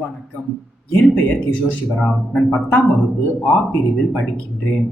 வணக்கம். என் பெயர் கிஷோர் சிவராம். நான் பத்தாம் வகுப்பு ஆ பிரிவில் படிக்கின்றேன்.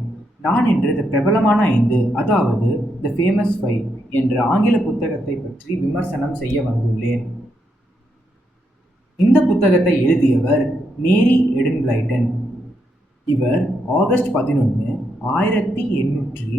நான் என்று இந்த பிரபலமான ஐந்து அதாவது த ஃபேமஸ் ஃபைவ் என்ற ஆங்கில புத்தகத்தை பற்றி விமர்சனம் செய்ய வந்துள்ளேன். இந்த புத்தகத்தை எழுதியவர் மேரி எடின்பிளைட்டன். இவர் ஆகஸ்ட் பதினொன்று ஆயிரத்தி எண்ணூற்றி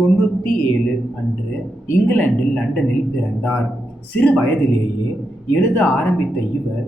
தொண்ணூற்றி ஏழு அன்று இங்கிலாந்தில் லண்டனில் பிறந்தார். சிறு வயதிலேயே எழுத ஆரம்பித்த இவர்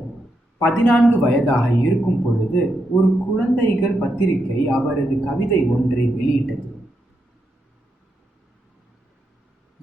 பதினான்கு வயதாக இருக்கும் பொழுது ஒரு குழந்தைகள் பத்திரிகை அவரது கவிதை ஒன்றை வெளியிட்டது.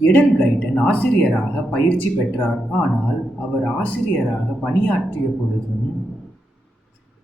எடன் பிரைட்டன் ஆசிரியராக பயிற்சி பெற்றார். ஆனால் அவர் ஆசிரியராக பணியாற்றிய பொழுதும்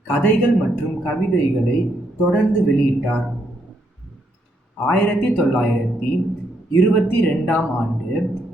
கதைகள் மற்றும் கவிதைகளை தொடர்ந்து வெளியிட்டார். ஆயிரத்தி தொள்ளாயிரத்தி இருபத்தி ரெண்டாம் ஆண்டு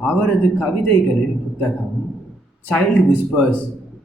அவரது கவிதைகளின் புத்தகம் சைல்டு விஸ்பர்ஸ்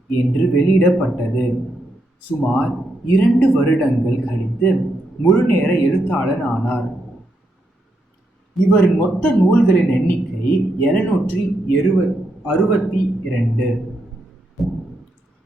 என்று வெளியிடப்பட்டது. சுமார் இரண்டு வருடங்கள் கழித்து முழுநேர எழுத்தாளர் ஆனார் இவரின் மொத்த நூல்களின் எண்ணிக்கை இருநூற்றி எழுவ அறுபத்தி இரண்டு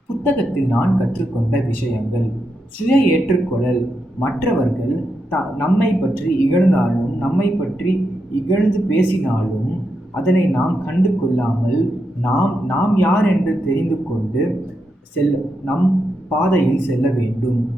புத்தகத்தில் நான் கற்றுக்கொண்ட விஷயங்கள் சுய ஏற்றுக்கொள்ளல். மற்றவர்கள் த நம்மை பற்றி இகழ்ந்தாலும் நம்மை பற்றி இகழ்ந்து பேசினாலும் அதனை நாம் கண்டு கொள்ளாமல் நாம் நாம் யார் என்று தெரிந்து கொண்டு செல் நம் பாதையில் செல்ல வேண்டும்.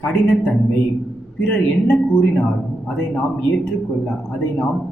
கடினத்தன்மை. பிறர் என்ன கூறினாலும் அதை நாம் ஏற்றுக்கொள்ள அதை நாம்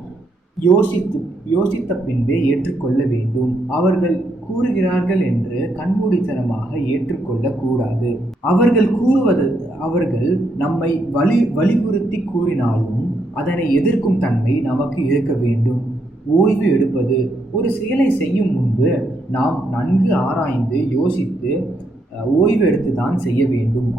யோசித்து யோசித்த பின்பே ஏற்றுக்கொள்ள வேண்டும். அவர்கள் கூறுகிறார்கள் என்று கண்மூடித்தனமாக ஏற்றுக்கொள்ளக்கூடாது அவர்கள் கூறுவது அவர்கள் நம்மை வலி வலியுறுத்தி கூறினாலும் அதனை எதிர்க்கும் தன்மை நமக்கு இருக்க வேண்டும். ஓய்வு எடுப்பது. ஒரு செயலை செய்யும் முன்பு நாம் நன்கு ஆராய்ந்து யோசித்து ஓய்வு எடுத்து தான் செய்ய வேண்டும்.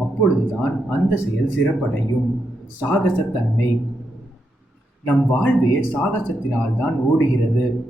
அப்பொழுதுதான் அந்த செயல் சிறப்படையும். சாகசத்தன்மை. நம் வாழ்வே சாகசத்தினால் தான் ஓடுகிறது.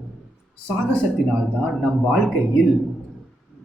சாகசத்தினால் தான் நம் வாழ்க்கையில்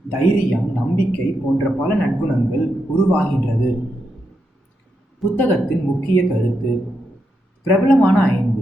தைரியம் நம்பிக்கை போன்ற பல நற்குணங்கள் உருவாகின்றது. புத்தகத்தின் முக்கிய கருத்து. பிரபலமான ஐந்து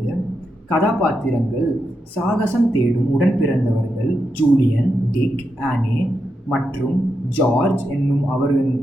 கதாபாத்திரங்கள் சாகசம் தேடும் உடன் பிறந்தவர்கள் ஜூலியன் டிக் ஆனே மற்றும் ஜார்ஜ் என்னும் அவர்களின்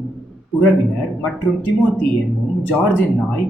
உறவினர் மற்றும் திமோத்தி என்னும் ஜார்ஜின் நாய்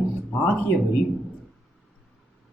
ஆகியவை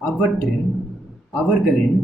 அவற்றின் அவர்களின்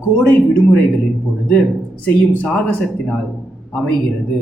கோடை விடுமுறைகளின் பொழுது செய்யும் சாகசத்தினால் அமைகிறது.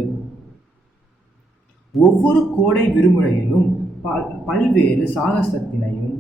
ஒவ்வொரு கோடை விடுமுறையிலும் பல் பல்வேறு சாகசத்தினையும்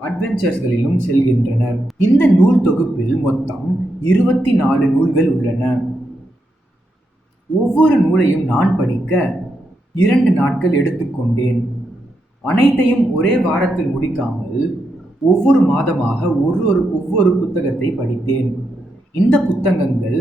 அட்வென்ச்சர்ஸ்களிலும் செல்கின்றனர். இந்த நூல் தொகுப்பில் மொத்தம் இருபத்தி நாலு நூல்கள் உள்ளன. ஒவ்வொரு நூலையும் நான் படிக்க இரண்டு நாட்கள் எடுத்துக்கொண்டேன் அனைத்தையும் ஒரே வாரத்தில் முடிக்காமல் ஒவ்வொரு மாதமாக ஒரு ஒரு ஒவ்வொரு புத்தகத்தை படித்தேன். இந்த புத்தகங்கள்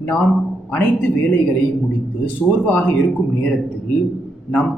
நாம் அனைத்து வேலைகளையும் முடித்து சோர்வாக இருக்கும் நேரத்தில் நம்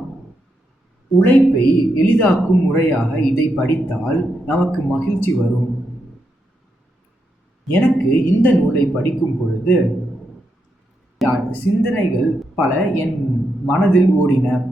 உழைப்பை எளிதாக்கும் முறையாக இதை படித்தால் நமக்கு மகிழ்ச்சி வரும். எனக்கு இந்த நூலை படிக்கும் பொழுது சிந்தனைகள் பல என் மனதில் ஓடின.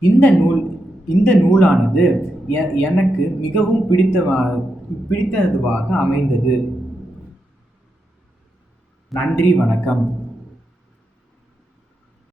இந்த நூல் இந்த நூலானது எனக்கு மிகவும் பிடித்த பிடித்ததுவாக அமைந்தது. நன்றி வணக்கம்.